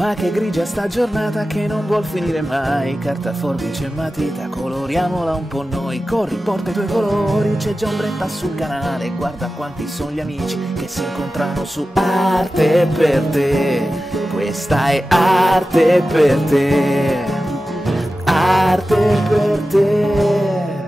Ma che grigia sta giornata che non vuol finire mai. Carta, forbice e matita, coloriamola un po' noi. Corri, porta i tuoi colori, c'è già ombretta sul canale. Guarda quanti sono gli amici che si incontrano su Arte per te. Questa è arte per te. Arte per te.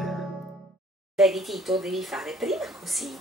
Vedi Tito, devi fare prima così.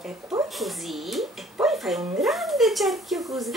E poi così. E poi fai un grande cerchio così.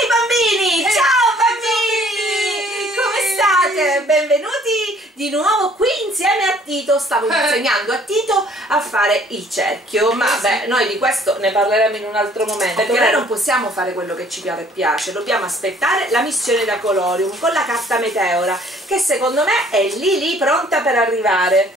Ah, Ci sono i bambini! Ciao bambini! Come state? Benvenuti di nuovo qui insieme a Tito. Stavo insegnando a Tito a fare il cerchio, ma beh, noi di questo ne parleremo in un altro momento perché noi non possiamo fare quello che ci piace, piace. dobbiamo aspettare la missione da Colorium con la carta meteora che secondo me è lì lì pronta per arrivare.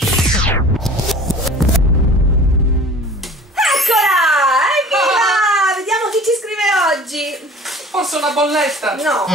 Forse una bolletta? No.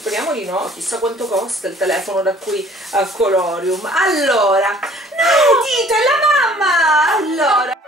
Speriamo di no, chissà quanto costa il telefono da qui a Colorium. Allora, no, Tito, è la mamma! Allora.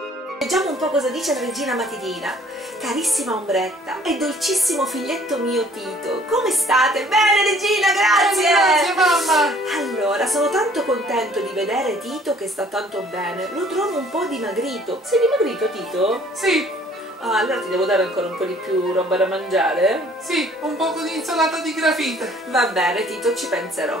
Leggiamo un po' cosa dice la regina Matidina. Carissima ombretta e dolcissimo figlietto mio Tito, come state? Bene regina, grazie! Grazie mamma! Allora, sono tanto contento di vedere Tito che sta tanto bene. Lo trovo un po' dimagrito. Sei dimagrito, Tito? Sì, Ah, allora ti devo dare ancora un po' di più roba da mangiare? sì, un poco di insalata di grafite. Va bene, Tito, ci penserò.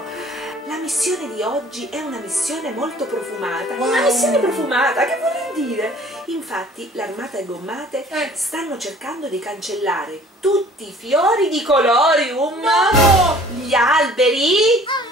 La missione di oggi è una missione molto profumata. Wow. Una missione profumata, che vuol dire? Infatti, l'armata e gommate Eh. stanno cercando di cancellare tutti i fiori di colorium, No! gli alberi.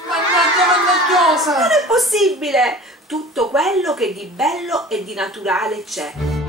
Mannaggia, mannaggia! Non è possibile! Tutto quello che di bello e di naturale c'è.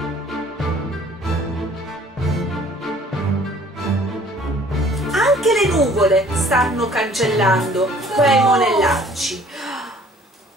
Anche le nuvole stanno cancellando quei monellacci.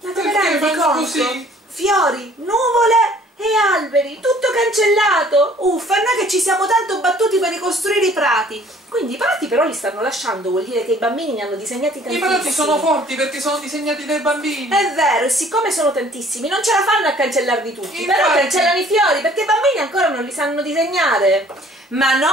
Ma te ne rendi conto? Fiori, nuvole e alberi, tutto cancellato. Uffa, noi che ci siamo tanto battuti per ricostruire i prati. Quindi i prati però li stanno lasciando, vuol dire che i bambini ne hanno disegnati I tantissimi. prati sono forti perché sono disegnati dai bambini. È vero, e siccome sono tantissimi, non ce la fanno a cancellarli tutti, Infatti. però cancellano i fiori perché i bambini ancora non li sanno disegnare. Ma noi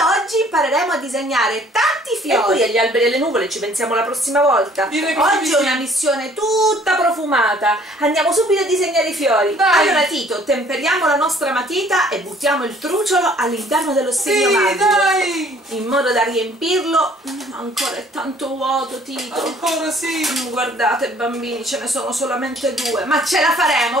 oggi impareremo a disegnare tanti fiori. E poi agli alberi e alle nuvole ci pensiamo la prossima volta. Oggi è una missione tutta profumata. Andiamo subito a disegnare i fiori. Dai. Allora Tito, temperiamo la nostra matita e buttiamo il truciolo all'interno dello segno Sì, magico. dai! In modo da riempirlo. Mm, Ancora è tanto vuoto, Tito. Ancora sì! Mm, Guardate bambini, ce ne sono solamente due, ma ce la faremo,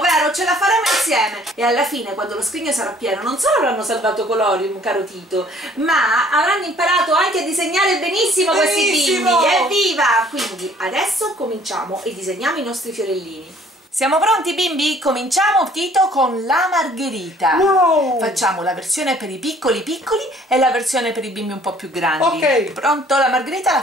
vero? Ce la faremo insieme. E alla fine, quando lo scrigno sarà pieno, non solo avranno salvato Colorium, caro Tito, ma avranno imparato anche a disegnare benissimo, questi Benissimo! bimbi. Evviva! Quindi adesso cominciamo e disegniamo i nostri fiorellini. Siamo pronti bimbi? Cominciamo Tito con la margherita. Wow! Facciamo la versione per i piccoli piccoli e la versione per i bimbi un po' più grandi. Ok. Pronto? La margherita la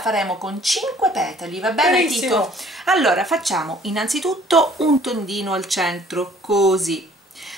faremo con 5 petali, va bene Benissimo. Tito? Allora facciamo innanzitutto un tondino al centro, così.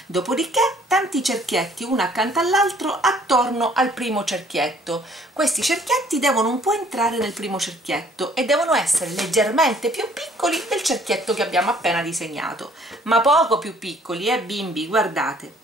Dopodiché tanti cerchietti uno accanto all'altro attorno al primo cerchietto. Questi cerchietti devono un po' entrare nel primo cerchietto e devono essere leggermente più piccoli del cerchietto che abbiamo appena disegnato. Ma poco più piccoli, eh bimbi, guardate.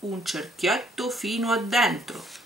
Un cerchietto fino a dentro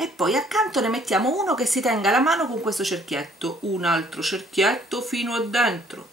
e poi accanto ne mettiamo uno che si tenga la mano con questo cerchietto, un altro cerchietto fino a dentro,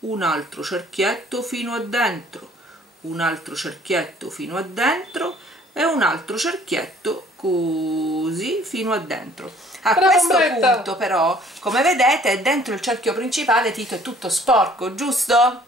un altro cerchietto fino a dentro, un altro cerchietto fino a dentro e un altro cerchietto così fino a dentro. A Brava questo Ombretta! punto però, come vedete, dentro il cerchio principale Tito è tutto sporco, giusto?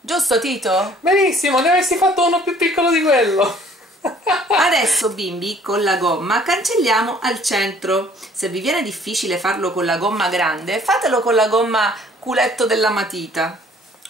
Giusto Tito? Benissimo, ne avresti fatto uno più piccolo di quello. Adesso bimbi con la gomma cancelliamo al centro. Se vi viene difficile farlo con la gomma grande, fatelo con la gomma culetto della matita.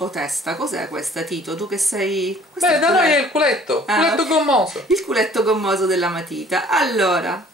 O testa, cos'è questa Tito? Tu che sei... questo Beh, è da noi è culetto. il culetto, Ah, culetto ok. gommoso. Il culetto gommoso della matita. Allora,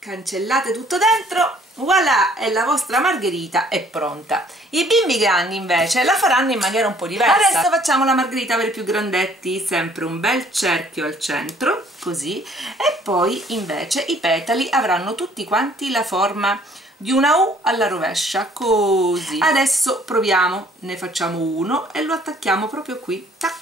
cancellate tutto dentro, voilà, e la vostra margherita è pronta. I bimbi grandi invece la faranno in maniera un po' diversa. Adesso facciamo la margherita per i più grandetti, sempre un bel cerchio al centro, così, e poi invece i petali avranno tutti quanti la forma di una U alla rovescia, così. Adesso proviamo, ne facciamo uno e lo attacchiamo proprio qui, tac.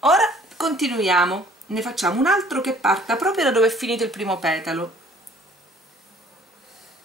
Ora continuiamo ne facciamo un altro che parta proprio da dove è finito il primo petalo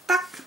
tac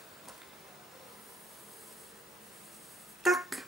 tac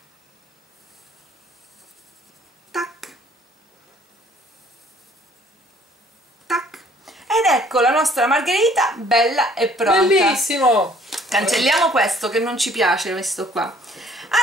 tac ed ecco la nostra margherita bella e pronta Bellissimo! cancelliamo questo che non ci piace questo qua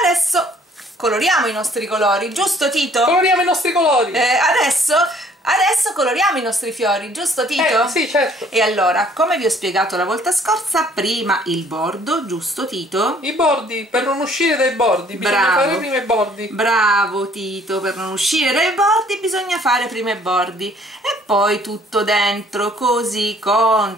adesso coloriamo i nostri colori giusto Tito? Coloriamo i nostri colori! Eh, adesso Adesso coloriamo i nostri fiori, giusto Tito? Eh, sì, certo. E allora, come vi ho spiegato la volta scorsa, prima il bordo, giusto Tito? I bordi, per non uscire dai bordi, bisogna Bravo. fare prima i bordi. Bravo Tito, per non uscire dai bordi bisogna fare prima i bordi e poi tutto dentro, così con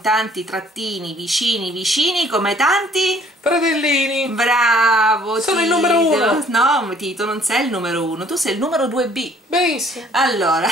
tanti trattini vicini vicini come tanti... Fratellini, Bravo Sono il Tito. numero uno. No Tito, non sei il numero uno, tu sei il numero 2B. benissimo. Allora...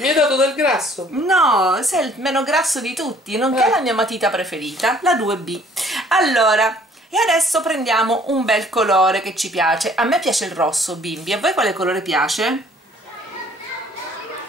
Mi hai dato del grasso. No, sei il meno grasso di tutti, nonché Eh. la mia matita preferita, la 2B. Allora, e adesso prendiamo un bel colore che ci piace. A me piace il rosso, bimbi. A voi quale colore piace?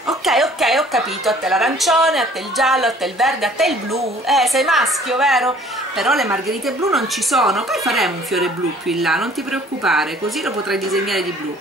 Ok, ok, ho capito. A te l'arancione, a te il giallo, a te il verde, a te il blu. Eh, sei maschio, vero? Però le margherite blu non ci sono. Poi faremo un fiore blu più in là, non ti preoccupare, così lo potrai disegnare di blu.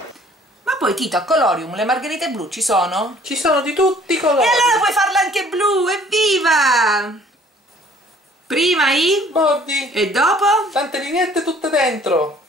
Poi Tito, a Colorium le margherite blu ci sono? Ci sono di tutti i colori. E allora puoi farla anche blu, evviva! Prima i Bordi, e dopo? tante lineette tutte dentro.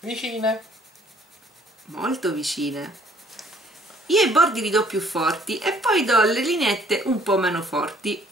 Vicine. Molto vicine. Io i bordi li do più forti e poi do le lineette un po' meno forti,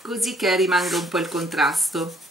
così che rimanga un po' il contrasto.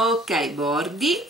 Ok, bordi.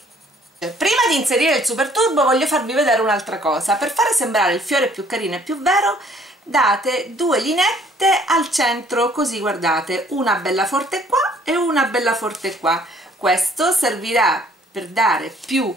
Prima di inserire il super turbo voglio farvi vedere un'altra cosa. Per fare sembrare il fiore più carino e più vero date due linette al centro così guardate una bella forte qua e una bella forte qua. Questo servirà per dare più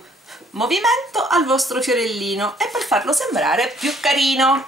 movimento al vostro fiorellino e per farlo sembrare più carino.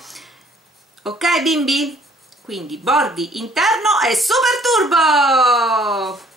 Ok bimbi? Quindi bordi interno e super turbo!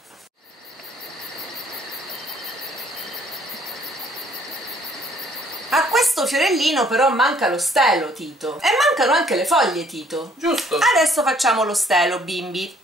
A questo fiorellino però manca lo stelo, Tito. E mancano anche le foglie, Tito. Giusto. Adesso facciamo lo stelo, bimbi.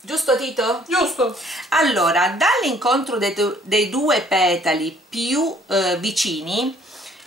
Giusto, Tito? Giusto. Allora, dall'incontro dei, dei due petali più eh, vicini,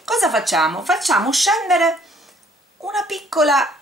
cosa facciamo? Facciamo scendere una piccola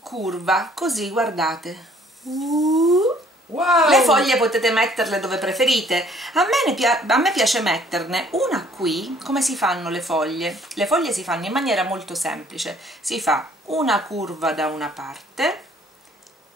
curva, così, guardate. Uh. Wow. Le foglie potete metterle dove preferite. A me, a me piace metterne una qui. Come si fanno le foglie? Le foglie si fanno in maniera molto semplice. Si fa una curva da una parte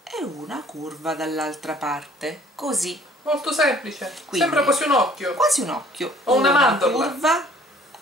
e una curva dall'altra parte. Così, Molto semplice. Quindi- Sembra quasi un occhio. quasi un occhio. O una mandorla. curva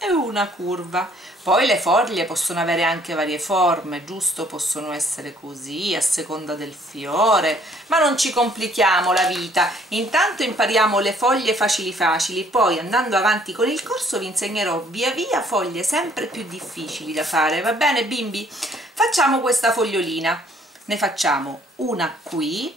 e una curva. Poi le foglie possono avere anche varie forme, giusto? Possono essere così a seconda del fiore, ma non ci complichiamo la vita. Intanto impariamo le foglie facili facili, poi andando avanti con il corso vi insegnerò via via foglie sempre più difficili da fare, va bene bimbi? Facciamo questa fogliolina. Ne facciamo una qui,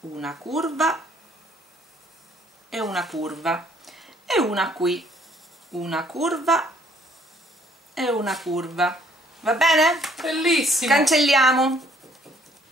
una curva e una curva e una qui una curva e una curva va bene? Bellissimo. cancelliamo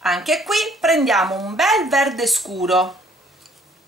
anche qui prendiamo un bel verde scuro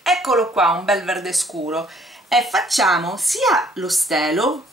eccolo qua un bel verde scuro e facciamo sia lo stelo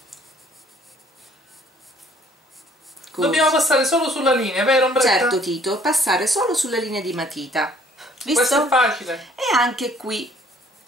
così. Dobbiamo passare solo sulla linea, vero Ombretta? certo Tito passare solo sulla linea di matita Questo è visto? facile. e anche qui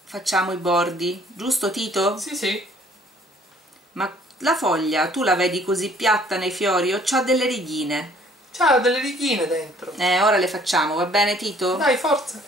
facciamo i bordi giusto Tito? Sì, sì. ma la foglia tu la vedi così piatta nei fiori o c'ha delle righine? C'ha delle righine dentro. eh ora le facciamo va bene Tito? Dai, forza.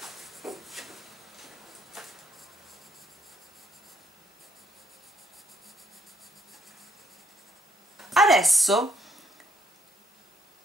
adesso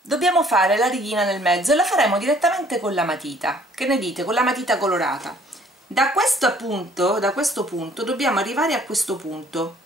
dobbiamo fare la righina nel mezzo e la faremo direttamente con la matita che ne dite? con la matita colorata da questo punto, da questo punto dobbiamo arrivare a questo punto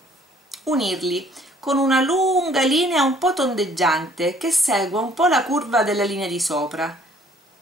unirli con una lunga linea un po' tondeggiante che segua un po' la curva della linea di sopra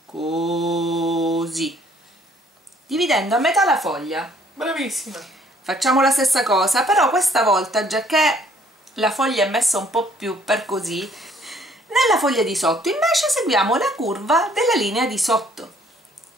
così dividendo a metà la foglia. Bravissima. Facciamo la stessa cosa, però questa volta, già che la foglia è messa un po' più per così, nella foglia di sotto invece seguiamo la curva della linea di sotto.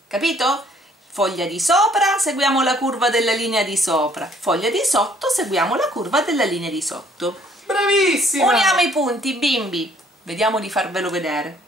Capito? Foglia di sopra, seguiamo la curva della linea di sopra. Foglia di sotto, seguiamo la curva della linea di sotto. Bravissima. Uniamo i punti, bimbi. Vediamo di farvelo vedere.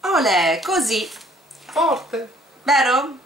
Olè, così, Forte. vero?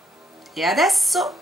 E adesso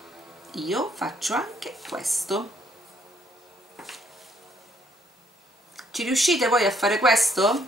io faccio anche questo. Ci riuscite voi a fare questo?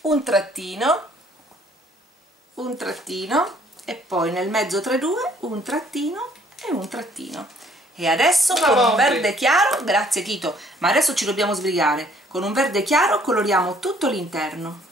Un trattino, un trattino e poi nel mezzo tra i due un trattino e un trattino. E adesso con un verde chiaro, grazie Tito, ma adesso ci dobbiamo sbrigare. Con un verde chiaro coloriamo tutto l'interno.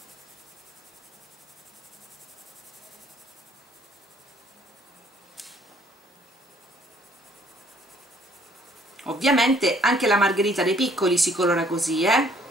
Ovviamente anche la margherita dei piccoli si colora così, eh?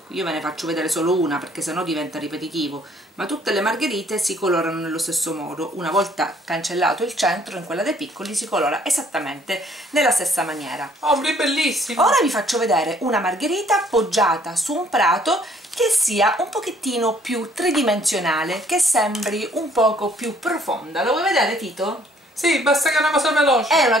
Io ve ne faccio vedere solo una perché sennò diventa ripetitivo, ma tutte le margherite si colorano nello stesso modo. Una volta cancellato il centro, in quella dei piccoli si colora esattamente nella stessa maniera. Ombri bellissimo. Ora vi faccio vedere una margherita appoggiata su un prato che sia un pochettino più tridimensionale, che sembri un poco più profonda. Lo vuoi vedere Tito? Sì, basta che è una cosa veloce. È una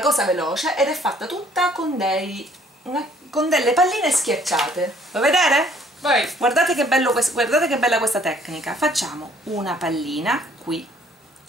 cosa veloce ed è fatta tutta con, dei, con delle palline schiacciate. Vuoi vedere? Vai. Guardate che, bello guardate che bella questa tecnica. Facciamo una pallina qui,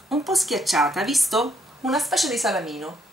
un po' schiacciata, visto? Una specie di salamino.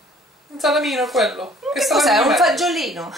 Un salamino quello. Che salamino cos'è? Un fagiolino.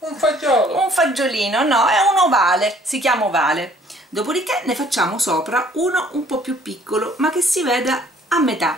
Un fagiolo. Un fagiolino, no, è un ovale, si chiama ovale. Dopodiché ne facciamo sopra uno un po' più piccolo, ma che si veda a metà,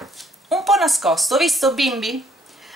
un po' nascosto, visto bimbi?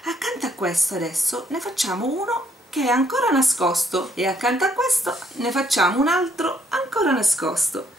Accanto a questo adesso ne facciamo uno che è ancora nascosto e accanto a questo ne facciamo un altro ancora nascosto.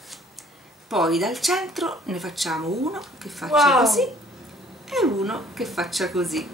Poi dal centro ne facciamo uno che faccia Wow. così e uno che faccia così.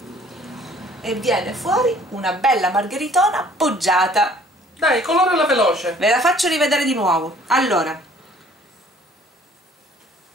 E viene fuori una bella margheritona appoggiata. Dai, colorala veloce. Ve la faccio rivedere di nuovo. Allora,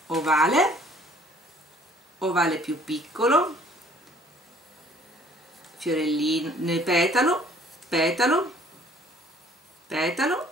ovale, ovale più piccolo, fiorellino, nel petalo, petalo, petalo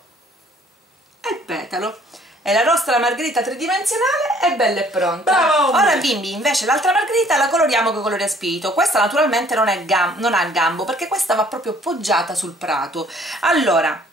e petalo. E la nostra margherita tridimensionale è bella e pronta. Bravo! Ora bimbi, invece l'altra margherita la coloriamo con colore a spirito. Questa naturalmente non, è gam- non ha gambo perché questa va proprio poggiata sul prato. Allora,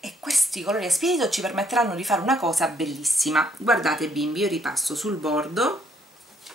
e questi colori a spirito ci permetteranno di fare una cosa bellissima. Guardate bimbi, io ripasso sul bordo,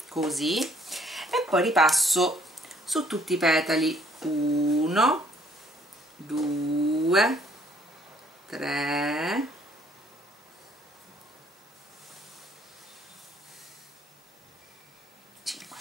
così, e poi ripasso su tutti i petali. Uno, due, tre, cinque.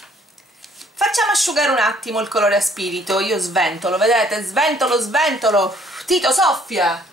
Facciamo asciugare un attimo il colore a spirito, io sventolo, vedete? Sventolo, sventolo! Tito, soffia!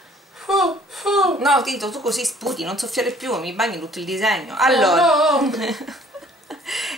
No, Tito, tu così sputi, non soffiare più, mi bagni tutto il disegno. Allora, Oh, no.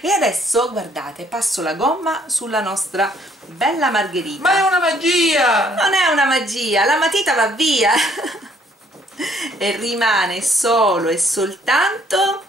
e adesso, guardate, passo la gomma sulla nostra bella margherita. Ma è una magia. Non è una magia, la matita va via e rimane solo e soltanto,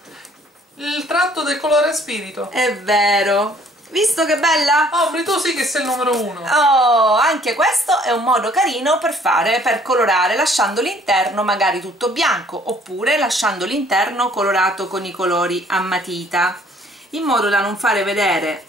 Il tratto del colore spirito. è vero, visto che bella? Ombri, tu sì che sei il numero uno. Oh, anche questo è un modo carino per fare, per colorare lasciando l'interno magari tutto bianco oppure lasciando l'interno colorato con i colori a matita in modo da non fare vedere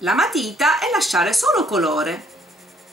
la matita e lasciare solo colore.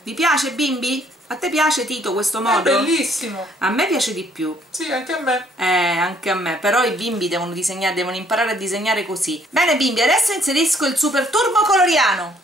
Vi piace bimbi? A te piace Tito questo È modo? bellissimo. A me piace di più. Sì, anche a me. Eh, anche a me, però i bimbi devono disegnare, devono imparare a disegnare così. Bene bimbi, adesso inserisco il super turbo coloriano.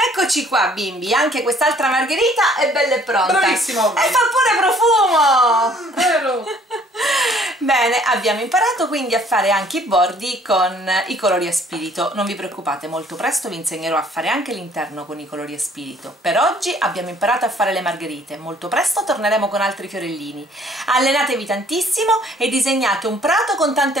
Eccoci qua bimbi, anche quest'altra margherita è bella e pronta. Bravissimo. E fa pure profumo! Vero. Bene, abbiamo imparato quindi a fare anche i bordi con i colori a spirito. Non vi preoccupate, molto presto vi insegnerò a fare anche l'interno con i colori a spirito. Per oggi abbiamo imparato a fare le margherite, molto presto torneremo con altri fiorellini. Allenatevi tantissimo e disegnate un prato con tante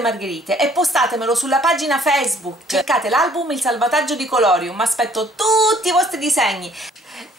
margherite e postatemelo sulla pagina Facebook. Cercate l'album Il salvataggio di Colorium, aspetto tutti i vostri disegni.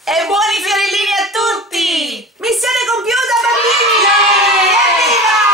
E buoni fiorellini a tutti! Missione compiuta, bambini! Evviva!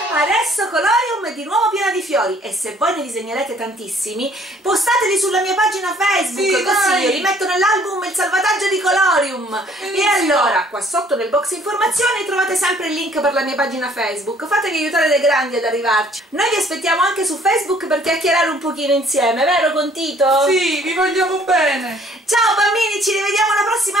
Adesso Colorium di nuovo piena di fiori e se voi ne disegnerete tantissimi, postateli sulla mia pagina Facebook, Sì, così dai! io li metto nell'album Il salvataggio di Colorium. E Benissimo. allora, qua sotto nel box informazioni trovate sempre il link per la mia pagina Facebook. Fatevi aiutare dai grandi ad arrivarci. Noi vi aspettiamo anche su Facebook per chiacchierare un pochino insieme, vero Contito? Sì, vi vogliamo bene. Ciao bambini, ci rivediamo la prossima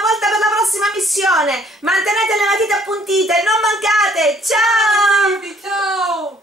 volta per la prossima missione. Mantenete le matite appuntite, non mancate. Ciao! Ciao.